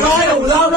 nói đồng lao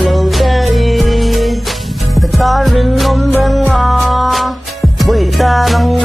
lâu đây ta rin nom bên nga bụi ta nang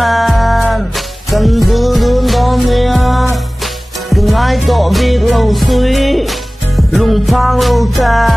cần vu đun đom nha cứ ngay việc lâu suy lùng phang lâu ta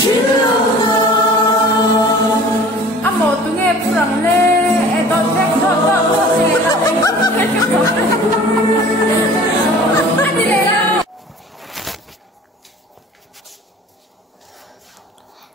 Adi le.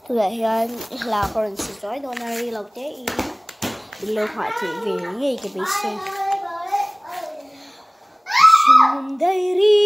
Tôi hiện là còn sự chói đồ này đi lộc chế ý Bị lưu họa thị vì nghi cái bị xe Xin đây ri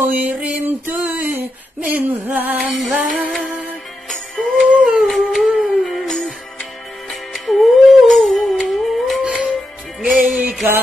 Oi rindu min lala Ngega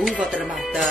Ungkau termata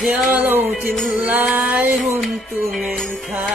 Kalau tilai untuk ngeka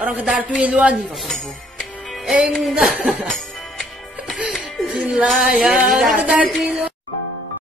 Orang kedar tui luan ni kau sembuh Engda Tilai ya kedar tui luan